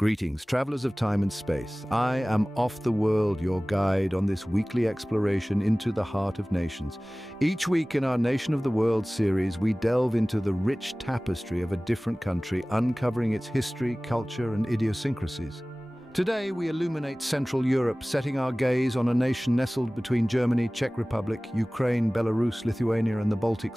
Greetings, travelers of time and space. I am Oftheworld, your guide on this weekly exploration into the heart of nations. Each week in our Nation of the World series, we delve into the rich tapestry of a different country, uncovering its history, culture, and idiosyncrasies. Today, we illuminate Central Europe, setting our gaze on a nation nestled between Germany, Czech Republic, Ukraine, Belarus, Lithuania, and the Baltic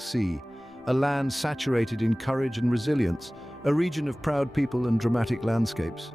Sea a land saturated in courage and resilience, a region of proud people and dramatic landscapes.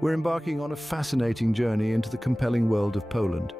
We're embarking on a fascinating journey into the compelling world of Poland.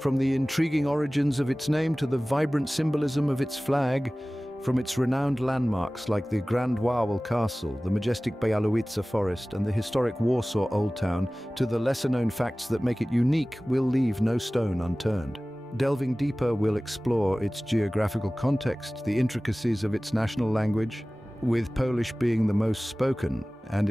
From the intriguing origins of its name to the vibrant symbolism of its flag, from its renowned landmarks like the Grand Wawel Castle, the majestic Bialowieza Forest and the historic Warsaw Old Town to the lesser-known facts that make it unique, we'll leave no stone unturned. Delving deeper, we'll explore its geographical context, the intricacies of its national language, with Polish being the most spoken, and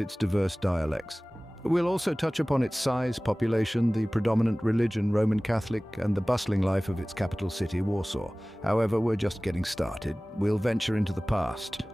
its diverse dialects. We'll also touch upon its size, population, the predominant religion, Roman Catholic, and the bustling life of its capital city, Warsaw. However, we're just getting started. We'll venture into the past,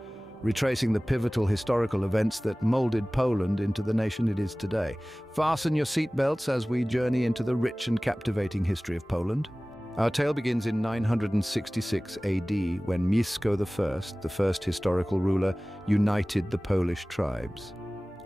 retracing the pivotal historical events that molded Poland into the nation it is today. Fasten your seatbelts as we journey into the rich and captivating history of Poland. Our tale begins in 966 AD when Mieszko I, the first historical ruler, united the Polish tribes.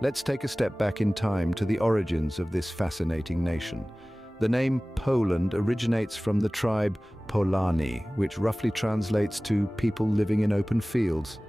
Let's take a step back in time to the origins of this fascinating nation. The name Poland originates from the tribe Polani, which roughly translates to people living in open fields.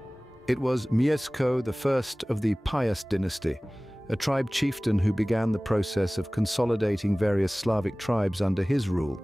It was Mieszko I of the Piast dynasty, a tribe chieftain who began the process of consolidating various Slavic tribes under his rule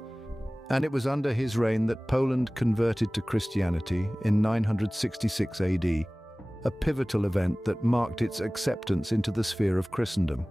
and it was under his reign that Poland converted to Christianity in 966 AD, a pivotal event that marked its acceptance into the sphere of Christendom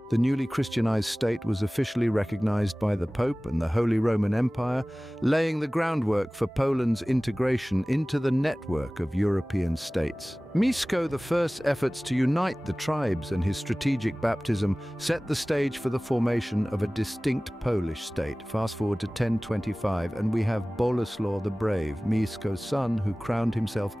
the newly Christianized state was officially recognized by the Pope and the Holy Roman Empire, laying the groundwork for Poland's integration into the network of European states. Mieszko I's efforts to unite the tribes and his strategic baptism set the stage for the formation of a distinct Polish state. Fast forward to 1025 and we have Boleslaw the Brave, Mieszko's son, who crowned himself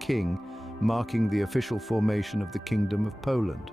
king, marking the official formation of the Kingdom of Poland.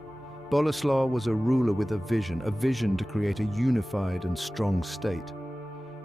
Boleslaw was a ruler with a vision, a vision to create a unified and strong state.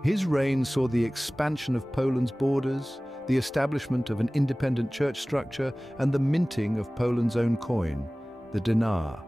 His reign saw the expansion of Poland's borders, the establishment of an independent church structure, and the minting of Poland's own coin, the denar.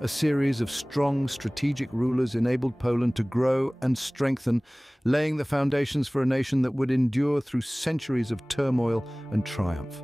A series of strong strategic rulers enabled Poland to grow and strengthen, laying the foundations for a nation that would endure through centuries of turmoil and triumph.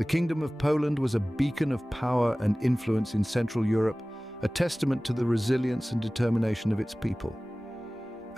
The Kingdom of Poland was a beacon of power and influence in Central Europe, a testament to the resilience and determination of its people.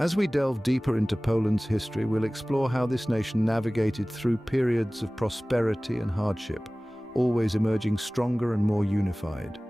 As we delve deeper into Poland's history, we'll explore how this nation navigated through periods of prosperity and hardship, always emerging stronger and more unified.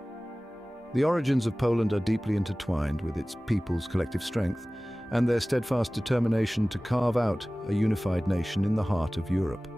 The origins of Poland are deeply intertwined with its people's collective strength and their steadfast determination to carve out a unified nation in the heart of Europe.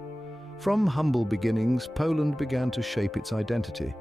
From humble beginnings, Poland began to shape its identity,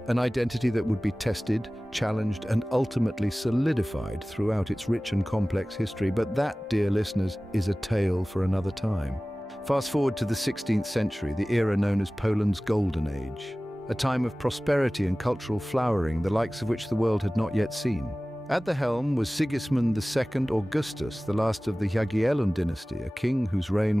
an identity that would be tested, challenged and ultimately solidified throughout its rich and complex history. But that, dear listeners, is a tale for another time. Fast forward to the 16th century, the era known as Poland's Golden Age, a time of prosperity and cultural flowering, the likes of which the world had not yet seen. At the helm was Sigismund II Augustus, the last of the Jagiellon dynasty, a king whose reign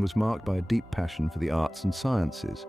was marked by a deep passion for the arts and sciences.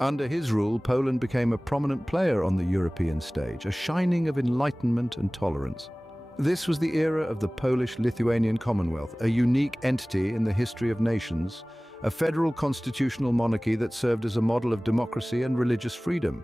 Under his rule, Poland became a prominent player on the European stage, a shining of enlightenment and tolerance. This was the era of the Polish-Lithuanian Commonwealth, a unique entity in the history of nations, a federal constitutional monarchy that served as a model of democracy and religious freedom.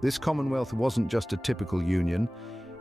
This Commonwealth wasn't just a typical union,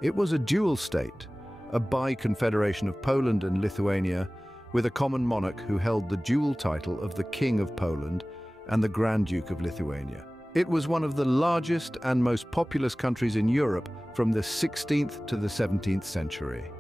it was a dual state, a bi-confederation of Poland and Lithuania, with a common monarch who held the dual title of the King of Poland and the Grand Duke of Lithuania. It was one of the largest and most populous countries in Europe from the 16th to the 17th century.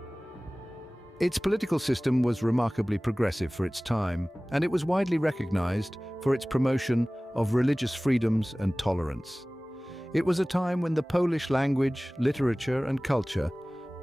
Its political system was remarkably progressive for its time, and it was widely recognized for its promotion of religious freedoms and tolerance. It was a time when the Polish language, literature and culture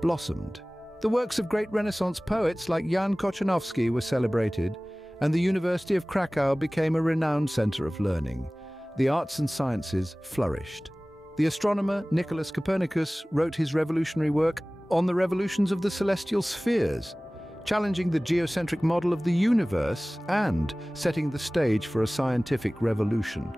blossomed. The works of great Renaissance poets like Jan Kochanowski were celebrated, and the University of Krakow became a renowned center of learning. The arts and sciences flourished. The astronomer Nicholas Copernicus wrote his revolutionary work on the revolutions of the celestial spheres, challenging the geocentric model of the universe and setting the stage for a scientific revolution.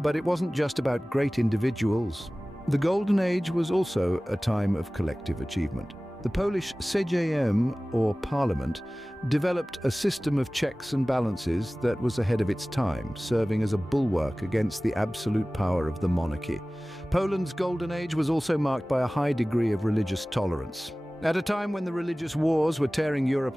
But it wasn't just about great individuals. The Golden Age was also a time of collective achievement. The Polish Sejm, or parliament, developed a system of checks and balances that was ahead of its time, serving as a bulwark against the absolute power of the monarchy. Poland's Golden Age was also marked by a high degree of religious tolerance. At a time when the religious wars were tearing Europe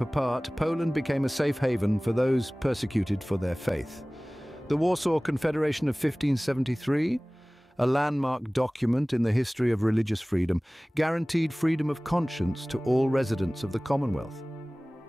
apart, Poland became a safe haven for those persecuted for their faith. The Warsaw Confederation of 1573 a landmark document in the history of religious freedom, guaranteed freedom of conscience to all residents of the Commonwealth.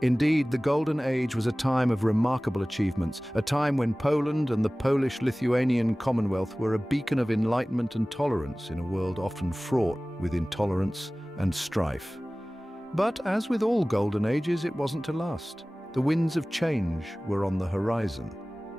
Indeed, the Golden Age was a time of remarkable achievements, a time when Poland and the Polish-Lithuanian Commonwealth were a beacon of enlightenment and tolerance in a world often fraught with intolerance and strife. But as with all Golden Ages, it wasn't to last. The winds of change were on the horizon.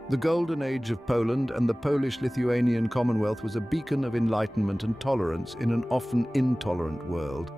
The golden age of Poland and the Polish-Lithuanian Commonwealth was a beacon of enlightenment and tolerance in an often intolerant world.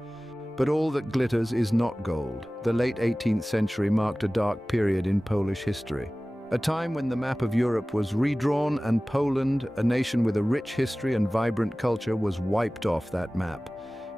But all that glitters is not gold. The late 18th century marked a dark period in Polish history. A time when the map of Europe was redrawn and Poland, a nation with a rich history and vibrant culture, was wiped off that map.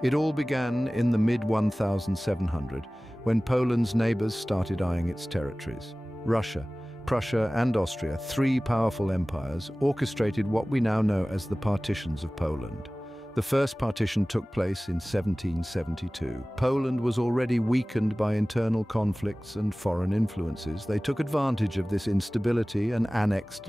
It all began in the mid-1700, when Poland's neighbors started eyeing its territories. Russia, Prussia and Austria, three powerful empires, orchestrated what we now know as the partitions of Poland. The first partition took place in 1772. Poland was already weakened by internal conflicts and foreign influences. They took advantage of this instability and annexed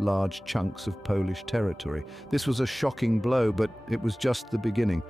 large chunks of Polish territory. This was a shocking blow, but it was just the beginning.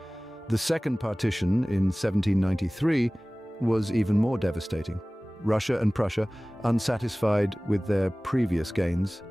The second partition in 1793 was even more devastating. Russia and Prussia, unsatisfied with their previous gains,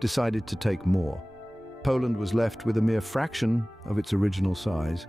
decided to take more. Poland was left with a mere fraction of its original size,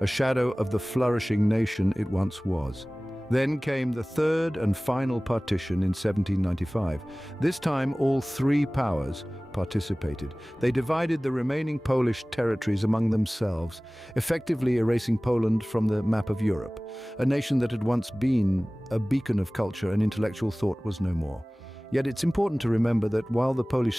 a shadow of the flourishing nation it once was. Then came the third and final partition in 1795. This time all three powers participated. They divided the remaining Polish territories among themselves, effectively erasing Poland from the map of Europe. A nation that had once been a beacon of culture and intellectual thought was no more. Yet it's important to remember that while the Polish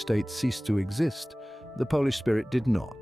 state ceased to exist, the Polish spirit did not.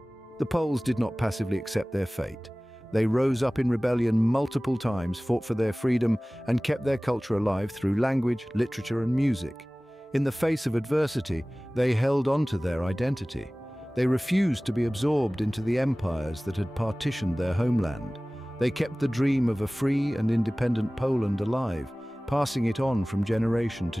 The Poles did not passively accept their fate. They rose up in rebellion multiple times, fought for their freedom, and kept their culture alive through language, literature, and music. In the face of adversity, they held on to their identity. They refused to be absorbed into the empires that had partitioned their homeland. They kept the dream of a free and independent Poland alive, passing it on from generation to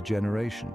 generation.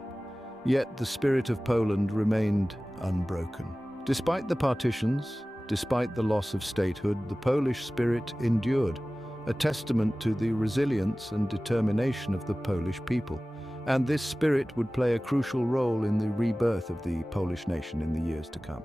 Yet the spirit of Poland remained unbroken. Despite the partitions, Despite the loss of statehood, the Polish spirit endured, a testament to the resilience and determination of the Polish people. And this spirit would play a crucial role in the rebirth of the Polish nation in the years to come.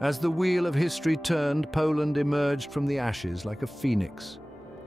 As the wheel of history turned, Poland emerged from the ashes like a phoenix.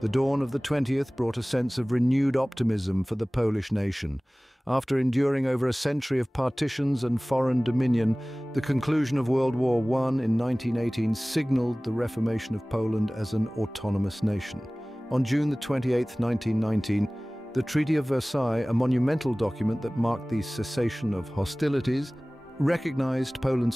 The dawn of the 20th brought a sense of renewed optimism for the Polish nation, after enduring over a century of partitions and foreign dominion, the conclusion of World War I in 1918 signalled the reformation of Poland as an autonomous nation. On June 28, 1919, the Treaty of Versailles, a monumental document that marked the cessation of hostilities, recognized Poland's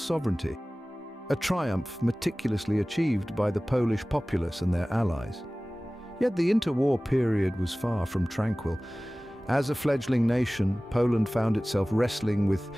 sovereignty, a triumph meticulously achieved by the Polish populace and their allies. Yet the interwar period was far from tranquil. As a fledgling nation, Poland found itself wrestling with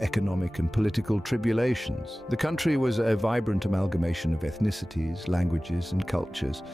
economic and political tribulations. The country was a vibrant amalgamation of ethnicities, languages and cultures,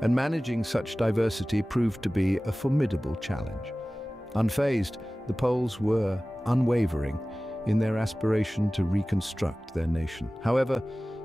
and managing such diversity proved to be a formidable challenge. Unfazed, the Poles were unwavering in their aspiration to reconstruct their nation. However,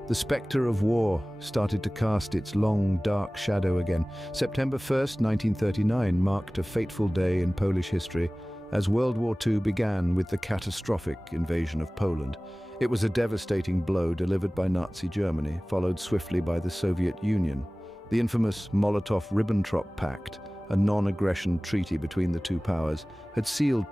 the spectre of war started to cast its long, dark shadow again. September 1st, 1939 marked a fateful day in Polish history as World War II began with the catastrophic invasion of Poland. It was a devastating blow delivered by Nazi Germany, followed swiftly by the Soviet Union. The infamous Molotov-Ribbentrop Pact, a non-aggression treaty between the two powers, had sealed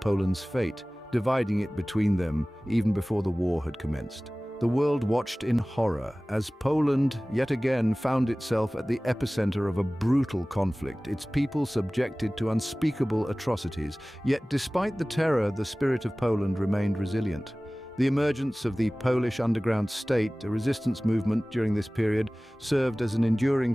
Poland's fate, dividing it between them even before the war had commenced. The world watched in horror as Poland yet again found itself at the epicenter of a brutal conflict, its people subjected to unspeakable atrocities. Yet despite the terror, the spirit of Poland remained resilient. The emergence of the Polish underground state, a resistance movement during this period, served as an enduring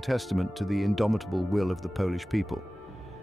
testament to the indomitable will of the Polish people.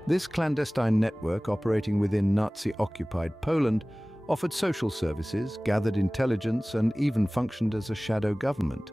This clandestine network operating within Nazi-occupied Poland offered social services, gathered intelligence and even functioned as a shadow government.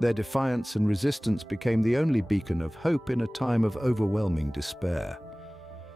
Their defiance and resistance became the only beacon of hope in a time of overwhelming despair.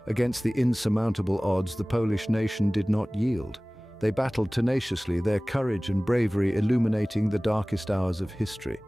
Against the insurmountable odds, the Polish nation did not yield. They battled tenaciously, their courage and bravery illuminating the darkest hours of history.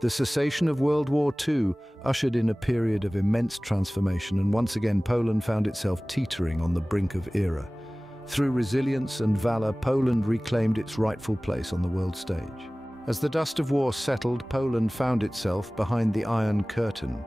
The cessation of World War II ushered in a period of immense transformation and once again Poland found itself teetering on the brink of era. Through resilience and valor, Poland reclaimed its rightful place on the world stage. As the dust of war settled, Poland found itself behind the Iron Curtain.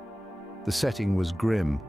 The setting was grim,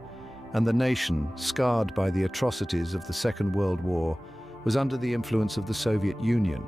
and the nation, scarred by the atrocities of the Second World War, was under the influence of the Soviet Union.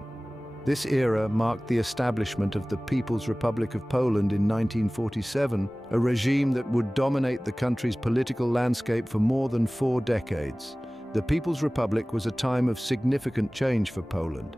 This era marked the establishment of the People's Republic of Poland in 1947, a regime that would dominate the country's political landscape for more than four decades. The People's Republic was a time of significant change for Poland.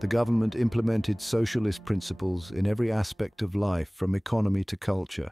The government implemented socialist principles in every aspect of life, from economy to culture.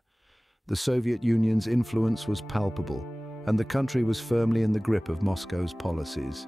The Soviet Union's influence was palpable, and the country was firmly in the grip of Moscow's policies.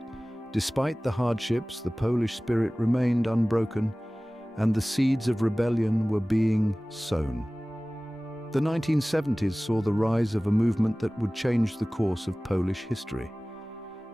Despite the hardships, the Polish spirit remained unbroken, and the seeds of rebellion were being sown. The 1970s saw the rise of a movement that would change the course of Polish history.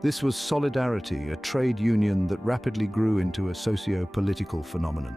This was Solidarity, a trade union that rapidly grew into a socio-political phenomenon.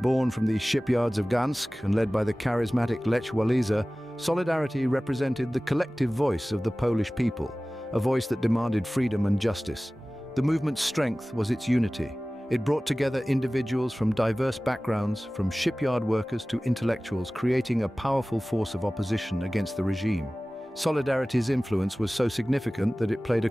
Born from the shipyards of Gdansk and led by the charismatic Lech Walesa, Solidarity represented the collective voice of the Polish people, a voice that demanded freedom and justice. The movement's strength was its unity. It brought together individuals from diverse backgrounds, from shipyard workers to intellectuals, creating a powerful force of opposition against the regime. Solidarity's influence was so significant that it played a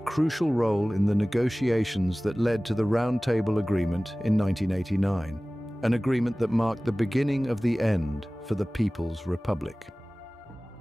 crucial role in the negotiations that led to the Round Table Agreement in 1989, an agreement that marked the beginning of the end for the People's Republic.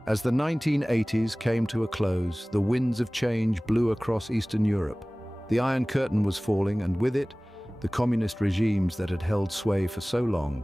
As the 1980s came to a close, the winds of change blew across Eastern Europe. The Iron Curtain was falling, and with it, the communist regimes that had held sway for so long.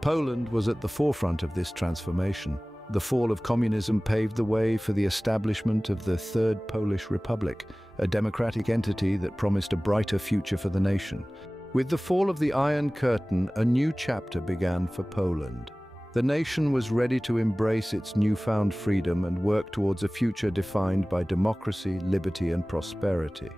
Poland was at the forefront of this transformation. The fall of communism paved the way for the establishment of the Third Polish Republic, a democratic entity that promised a brighter future for the nation. With the fall of the Iron Curtain, a new chapter began for Poland. The nation was ready to embrace its newfound freedom and work towards a future defined by democracy, liberty and prosperity.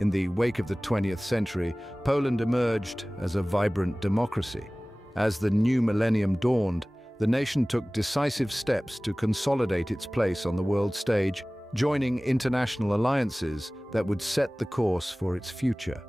In the wake of the 20th century, Poland emerged as a vibrant democracy. As the new millennium dawned, the nation took decisive steps to consolidate its place on the world stage, joining international alliances that would set the course for its future.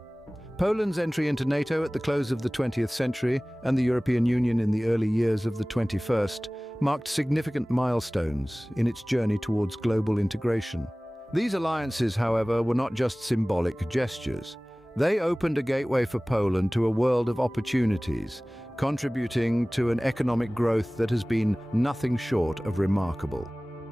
Poland's entry into NATO at the close of the 20th century and the European Union in the early years of the 21st marked significant milestones in its journey towards global integration. These alliances, however, were not just symbolic gestures. They opened a gateway for Poland to a world of opportunities, contributing to an economic growth that has been nothing short of remarkable.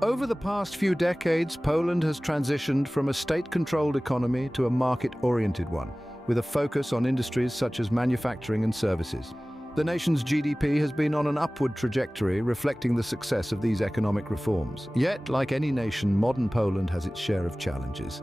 Over the past few decades, Poland has transitioned from a state-controlled economy to a market-oriented one, with a focus on industries such as manufacturing and services. The nation's GDP has been on an upward trajectory, reflecting the success of these economic reforms. Yet, like any nation, modern Poland has its share of challenges.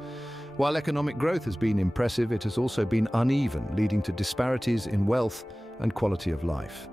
While economic growth has been impressive, it has also been uneven, leading to disparities in wealth and quality of life.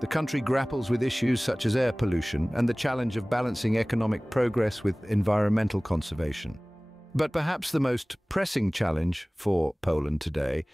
The country grapples with issues such as air pollution and the challenge of balancing economic progress with environmental conservation. But perhaps the most pressing challenge for Poland today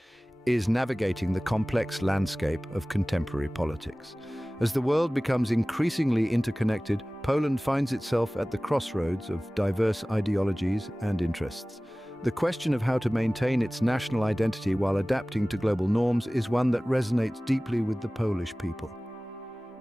is navigating the complex landscape of contemporary politics. As the world becomes increasingly interconnected, Poland finds itself at the crossroads of diverse ideologies and interests. The question of how to maintain its national identity while adapting to global norms is one that resonates deeply with the Polish people.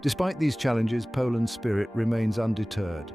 Despite these challenges, Poland's spirit remains undeterred.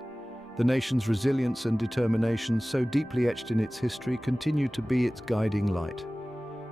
The nation's resilience and determination, so deeply etched in its history, continue to be its guiding light.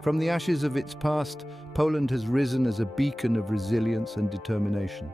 From the ashes of its past, Poland has risen as a beacon of resilience and determination.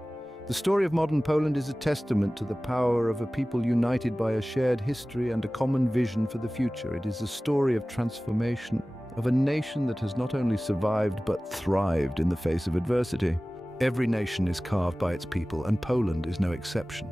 The story of modern Poland is a testament to the power of a people united by a shared history and a common vision for the future. It is a story of transformation, of a nation that has not only survived but thrived in the face of adversity. Every nation is carved by its people, and Poland is no exception.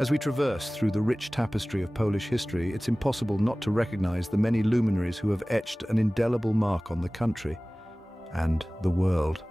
As we traverse through the rich tapestry of Polish history, it's impossible not to recognize the many luminaries who have etched an indelible mark on the country and the world.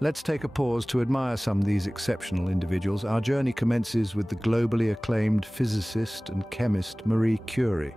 Let's take a pause to admire some of these exceptional individuals. Our journey commences with the globally acclaimed physicist and chemist Marie Curie.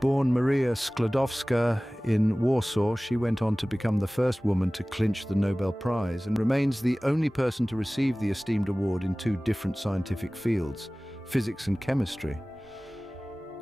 Born Maria Sklodowska in Warsaw, she went on to become the first woman to clinch the Nobel Prize and remains the only person to receive the esteemed award in two different scientific fields, physics and chemistry.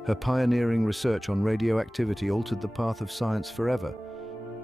Her pioneering research on radioactivity altered the path of science forever,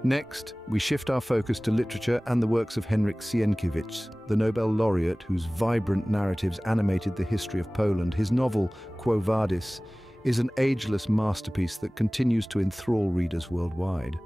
Next, we shift our focus to literature and the works of Henryk Sienkiewicz, the Nobel laureate whose vibrant narratives animated the history of Poland. His novel, Quo Vadis, is an ageless masterpiece that continues to enthrall readers worldwide.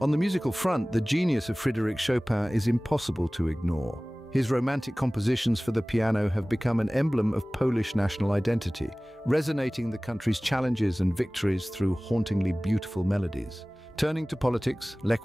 On the musical front, the genius of Frédéric Chopin is impossible to ignore. His romantic compositions for the piano have become an emblem of Polish national identity, resonating the country's challenges and victories through hauntingly beautiful melodies. Turning to politics, Lech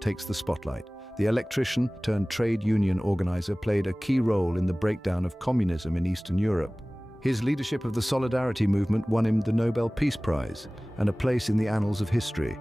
takes the spotlight. The electrician turned trade union organizer played a key role in the breakdown of communism in Eastern Europe. His leadership of the Solidarity movement won him the Nobel Peace Prize and a place in the annals of history.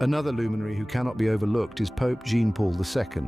Another luminary who cannot be overlooked is Pope John Paul II,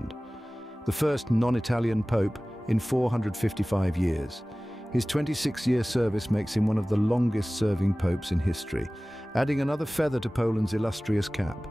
the first non-Italian pope in 455 years. His 26-year service makes him one of the longest-serving popes in history, adding another feather to Poland's illustrious cap.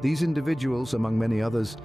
These individuals, among many others,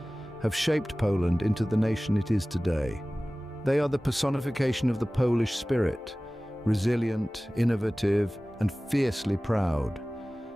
have shaped Poland into the nation it is today. They are the personification of the Polish spirit, resilient, innovative, and fiercely proud.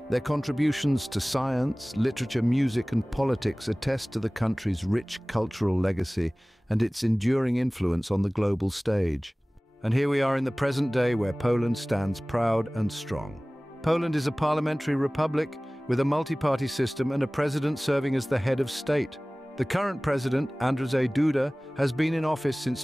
Their contributions to science, literature, music and politics attest to the country's rich cultural legacy and its enduring influence on the global stage. And here we are in the present day where Poland stands proud and strong. Poland is a parliamentary republic with a multi-party system and a president serving as the head of state. The current president, Andrzej Duda, has been in office since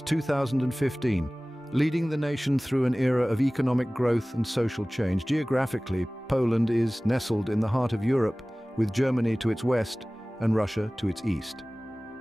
2015, leading the nation through an era of economic growth and social change. Geographically, Poland is nestled in the heart of Europe, with Germany to its west and Russia to its east.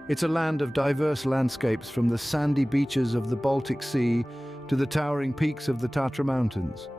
It's a land of diverse landscapes from the sandy beaches of the Baltic Sea to the towering peaks of the Tatra Mountains.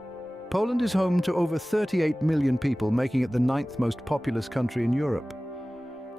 Poland is home to over 38 million people, making it the ninth most populous country in Europe.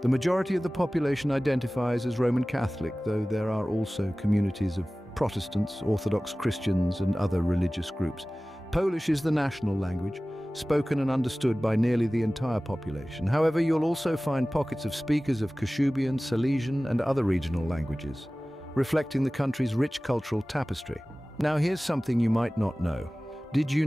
The majority of the population identifies as Roman Catholic, though there are also communities of Protestants, Orthodox Christians and other religious groups. Polish is the national language, spoken and understood by nearly the entire population. However, you'll also find pockets of speakers of Kashubian, Silesian and other regional languages, reflecting the country's rich cultural tapestry. Now here's something you might not know. Did you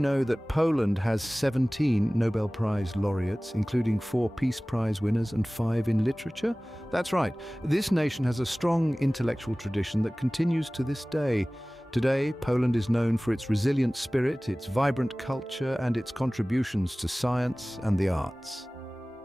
know that Poland has 17 Nobel Prize laureates, including four Peace Prize winners and five in literature? That's right. This nation has a strong intellectual tradition that continues to this day. Today, Poland is known for its resilient spirit, its vibrant culture, and its contributions to science and the arts.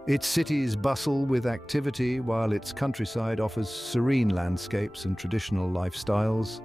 Its cities bustle with activity, while its countryside offers serene landscapes and traditional lifestyles.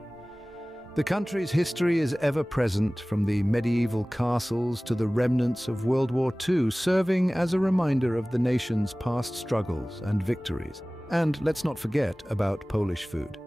The country's history is ever present, from the medieval castles to the remnants of World War II, serving as a reminder of the nation's past struggles and victories. And let's not forget about Polish food.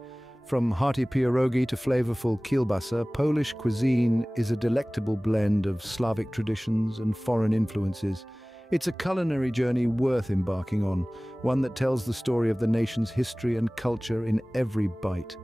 From hearty pierogi to flavorful kielbasa, Polish cuisine is a delectable blend of Slavic traditions and foreign influences. It's a culinary journey worth embarking on, one that tells the story of the nation's history and culture in every bite.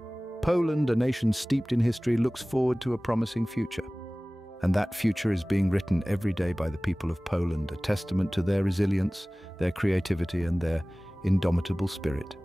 Poland, a nation steeped in history, looks forward to a promising future. And that future is being written every day by the people of Poland, a testament to their resilience, their creativity and their indomitable spirit.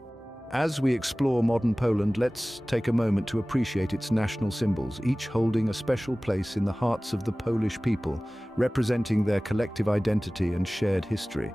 As we explore modern Poland, let's take a moment to appreciate its national symbols, each holding a special place in the hearts of the Polish people, representing their collective identity and shared history.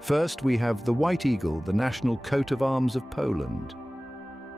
First, we have the White Eagle, the national coat of arms of Poland.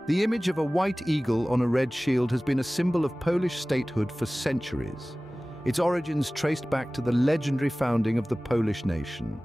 The image of a white eagle on a red shield has been a symbol of Polish statehood for centuries, its origins traced back to the legendary founding of the Polish nation.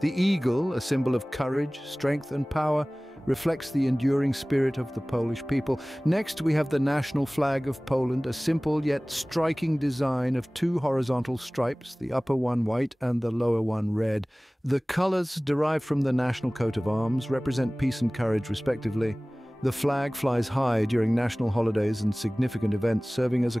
The eagle, a symbol of courage, strength and power, reflects the enduring spirit of the Polish people. Next, we have the national flag of Poland, a simple yet striking design of two horizontal stripes, the upper one white and the lower one red. The colours derived from the national coat of arms represent peace and courage respectively. The flag flies high during national holidays and significant events, serving as a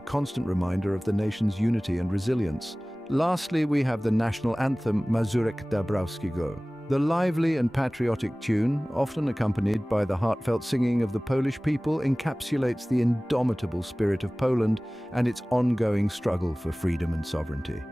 constant reminder of the nation's unity and resilience. Lastly, we have the national anthem Mazurek Dąbrowskiego. The lively and patriotic tune, often accompanied by the heartfelt singing of the Polish people, encapsulates the indomitable spirit of Poland and its ongoing struggle for freedom and sovereignty.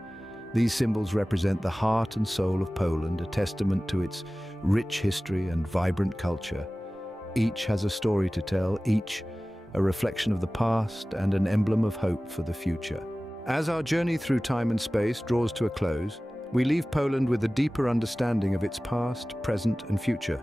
These symbols represent the heart and soul of Poland, a testament to its rich history and vibrant culture. Each has a story to tell, each a reflection of the past and an emblem of hope for the future. As our journey through time and space draws to a close, we leave Poland with a deeper understanding of its past, present and future.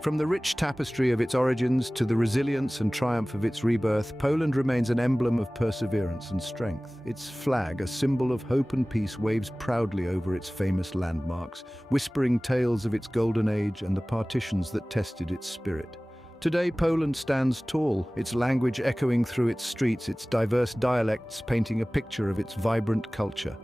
From the rich tapestry of its origins to the resilience and triumph of its rebirth, Poland remains an emblem of perseverance and strength. Its flag, a symbol of hope and peace, waves proudly over its famous landmarks, whispering tales of its golden age and the partitions that tested its spirit. Today, Poland stands tall, its language echoing through its streets, its diverse dialects painting a picture of its vibrant culture.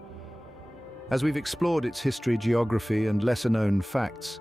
As we've explored its history, geography and lesser-known facts,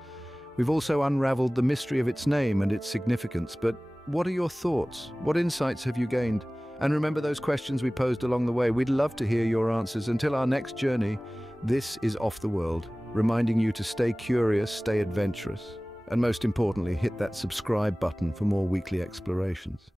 we've also unraveled the mystery of its name and its significance. But what are your thoughts? What insights have you gained? And remember those questions we posed along the way. We'd love to hear your answers. Until our next journey, this is Oftheworld, reminding you to stay curious, stay adventurous, and most importantly, hit that subscribe button for more weekly explorations.